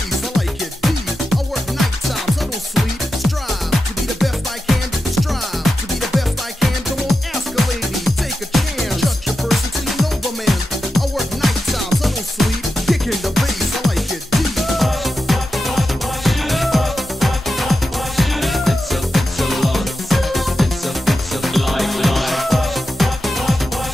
freeze.